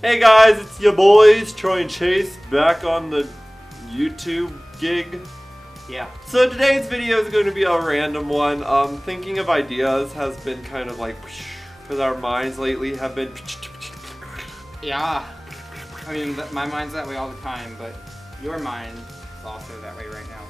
Hey guys, it's your boys, Troy and Chase, back on the YouTube gig. Yeah. So today's video is going to be a random one. Um, thinking of ideas has been kind of like, because our minds lately have been. Yeah. I mean, my mind's that way all the time, but your mind is also that way right now.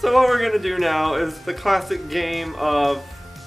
So what we're gonna do now is the classic game of.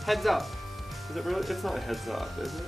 Heads up. Is it really? It's not heads up, is it?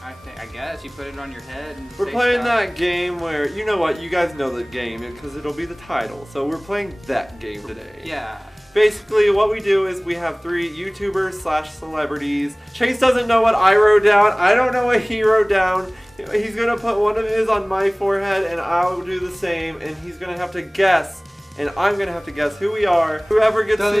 I think. I guess you put it on your head. And We're playing stuff. that game where you know what? You guys know the game because it'll be the title. So we're playing that game today. Yeah. Basically, what we do is we have three YouTubers slash celebrities. Chase doesn't know what I wrote down. I don't know what he wrote down. He's gonna put one of his on my forehead, and I'll do the same. And he's gonna have to guess, and I'm gonna have to guess who we are. Whoever gets So to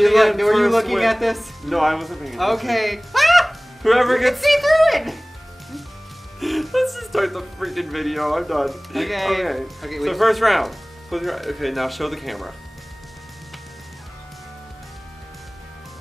you the look, end were you looking win- at this? No, I wasn't paying attention. Okay. Ah! Whoever You can gets. see through it. Let's just start the freaking video. I'm done. Okay. Okay. Okay. So first round. Close your eyes. Okay, now show the camera.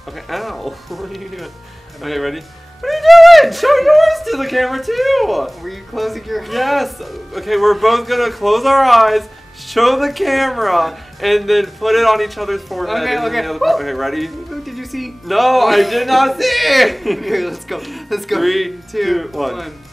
Okay, ow. what are you doing? Okay, ready? What are you doing? Show yours to the camera too! Were you closing your? Eyes? Yes! Okay, we're both gonna close our eyes, show the camera, and then put it on each other's forehead. Okay, okay. the other- okay, ready? Did you see? No, I did not see! okay, let's go. Let's go. Three, two, two, one.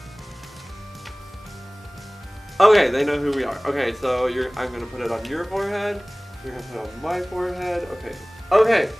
Okay, they know who we are. Okay, so you're I'm gonna put it on your forehead. You're gonna put it on my forehead. Okay. Okay.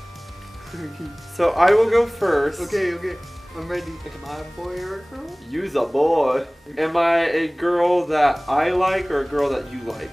So I will go first. okay, okay. I'm ready. Am I a boy or a girl? You's a boy. Am I a girl that I like or a girl that you like?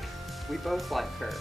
We both like her.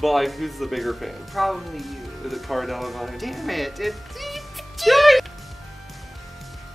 But like, who's the bigger fan? Probably you. Is it Cara Delevingne? Damn it! It.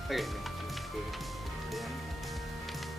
Okay.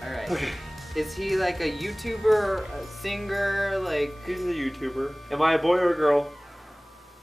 All right. Okay. Is he like a YouTuber, a singer, like He's a YouTuber. Am I a boy or a girl?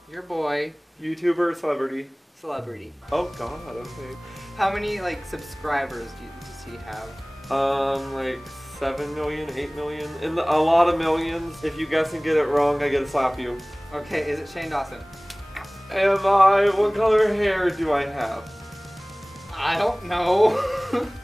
your boy, YouTuber or celebrity? celebrity? Oh God. Okay. How many like subscribers do you, does he have? Um, like seven million, eight million, in the, a lot of millions. If you guess and get it wrong, I get to slap you. Okay, is it Shane Dawson? Am I? What color hair do I have? I don't know.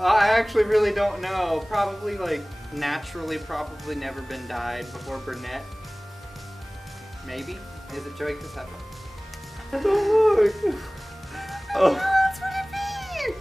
I actually really don't know. Probably like naturally, probably never been dyed before brunette. Maybe. Is it Joey Graceffa? Look. Oh. That's what it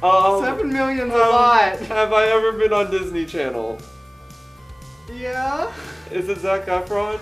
be. Um, Seven million's a um, lot. Have I ever been on Disney Channel? Yeah. Is it Zac Efron?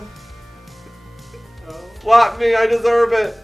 Oh. Slap me, I deserve it.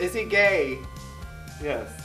Is he gay? Yes.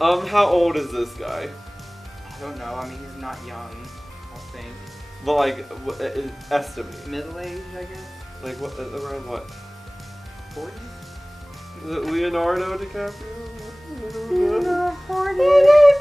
Um, how old is this guy? I don't know. I mean, he's not young. I think. But like, w- uh, estimate. Middle age, I guess. Like what? uh, Around what? Forties. Is it Leonardo DiCaprio? Forty. I don't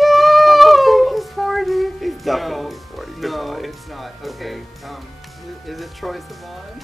know. He's forty. He's definitely 40. No, Goodbye. it's not. Okay. Um, i- is it Troye Sivan?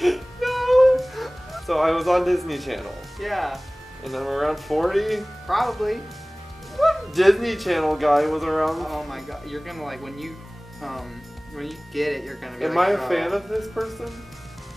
no. So I was on Disney Channel, yeah, and I'm around 40. probably. What Disney Channel guy was around? Oh my god, you're gonna like when you, um, when you get it, you're gonna be Am like, I a oh. fan of this person?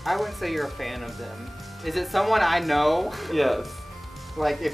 I wouldn't say you're a fan of them. Is it someone I know? Yes. Like if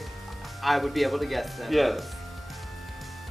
I would be able to guess them. Yes.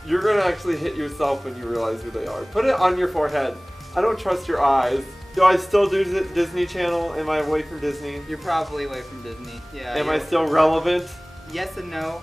You're gonna actually hit yourself when you realize who they are. Put it on your forehead. I don't trust your eyes. Do I still do Disney Channel? Am I away from Disney? You're probably away from Disney. Yeah. Am I still relevant? Yes and no.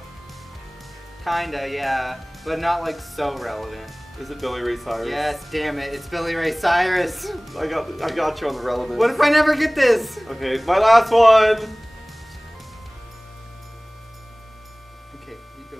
Kinda, yeah, but not like so relevant. Is it Billy Ray Cyrus? Yes, damn it, it's Billy Ray Cyrus. I got I got you on the relevant. What if I never get this? Okay, my last one. Okay, you go.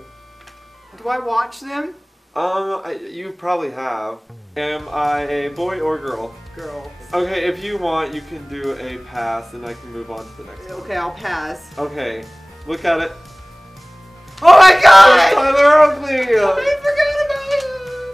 Do I watch them? Um, I, you probably have. Am I a boy or girl? Girl. Okay, if you want, you can do a pass, and I can move on to the next one. Okay, I'll pass. Okay, look at it. Oh my It's god! Tyler Oakley. I forgot about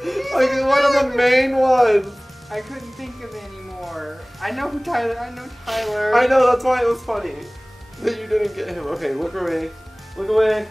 him! Like one of the main ones. I couldn't think of any more. I know who Tyler. I know Tyler. I know that's why it was funny that you didn't get him. Okay, look away. Look away.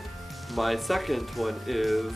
My second one is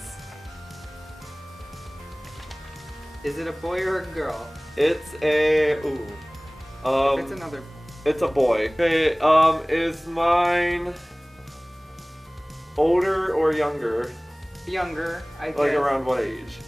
Is it a boy or a girl? it's a ooh. Um, it's another. It's a boy. Okay, um, is mine older or younger? Younger, I guess. Like around what age?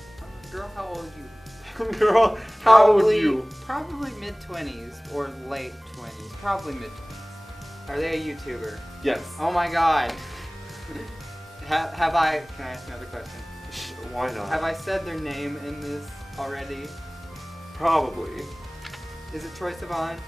Girl, how old are you? Girl, how old are Probably- you? Probably mid twenties or late twenties. Probably mid twenties. Are they a YouTuber? Yes. Oh my god. have, have I? Can I ask another question? Why not? Have I said their name in this already? Probably. Is it Troye Sivan?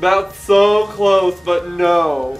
That's so close, but no.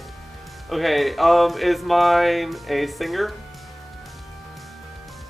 Okay, um, is mine a singer?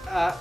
Uh,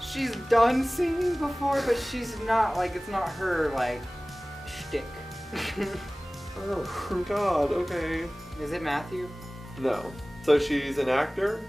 she's done singing before, but she's not like it's not her like shtick. Oh, God, okay. Is it Matthew? No. So she's an actor?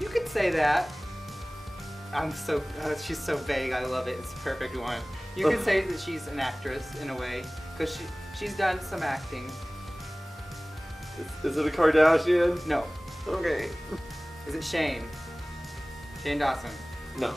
You could say that. I'm so uh, she's so vague. I love it. It's the perfect one. You could say that she's an actress in a way because she she's done some acting. Is, is it a Kardashian? No, Okay. is it Shane? Shane Dawson. No.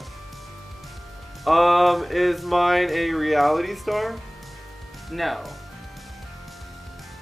Um, is mine a reality star? No.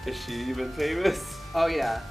Is she even famous? Oh yeah.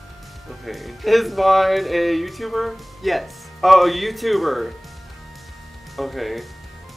Okay. Is mine a YouTuber? Yes. Oh, a YouTuber. Okay.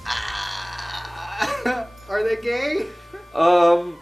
Are they gay? Um.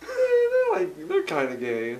They're like they're kind of gay.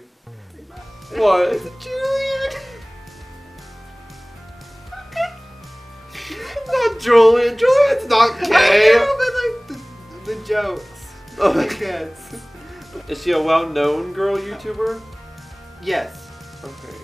What? Julian? not Julian. Julian's not gay. I know, but like the, the jokes. Oh. I guess. Is she a well-known girl YouTuber? Yes. Okay.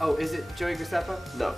Oh, is it Joey Graceffa? No.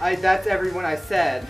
I. That's everyone I said.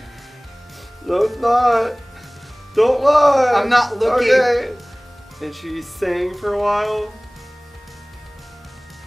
No, it's not. Don't lie. I'm not looking. Okay. And she sang for a while.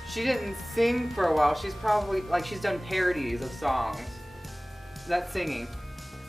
She didn't sing for a while. She's probably like she's done parodies of songs. That's singing.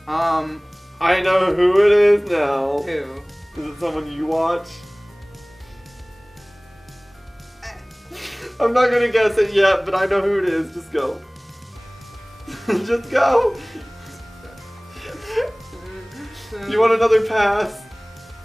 Um, I know who it is now. who? Is it someone you watch? I'm not gonna guess it yet, but I know who it is. Just go. Just go. You want another pass?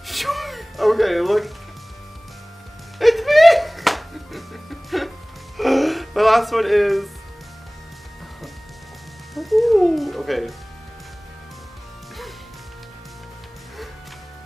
Sure. Okay, look. It's me! the last one is. Ooh, okay.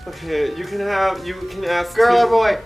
Okay, you can have. You can ask. Girl two- or boy?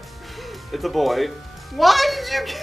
It's a boy. Why did you?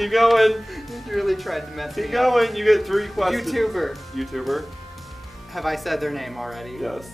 Keep going. You really tried to mess Keep me up. going. You get three questions. YouTuber. YouTuber. Have I said their name already? Yes.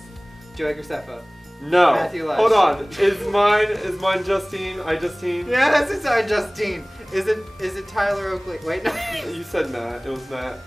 Joey Graceffa. No. Matthew Lush. Hold on. Is mine? Is mine Justine? iJustine? Yes, it's our Justine. Is it? Is it Tyler Oakley? Wait, no. You said Matt. It was Matt.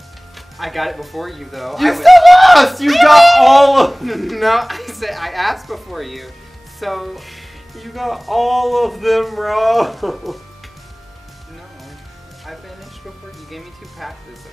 I got it before you though. You I still lost. You got all of. no, I said I asked before you. So You got all of them wrong. Gave me two passes.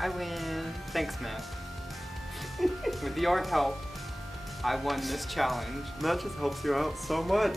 I win. Thanks, Matt. With your help, I won this challenge. That just helps you out so much.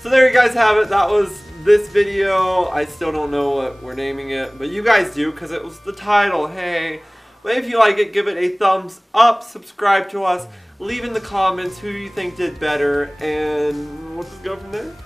So there you guys have it. That was this video. I still don't know what we're naming it, but you guys do because it was the title. Hey. But if you like it, give it a thumbs up, subscribe to us, leave in the comments who you think did better, and we'll just go from there.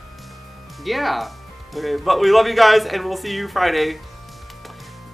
Yeah. Okay, but we love you guys, and we'll see you Friday.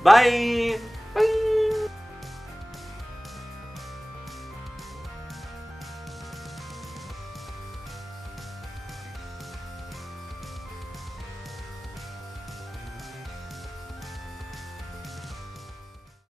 Bye. Bye.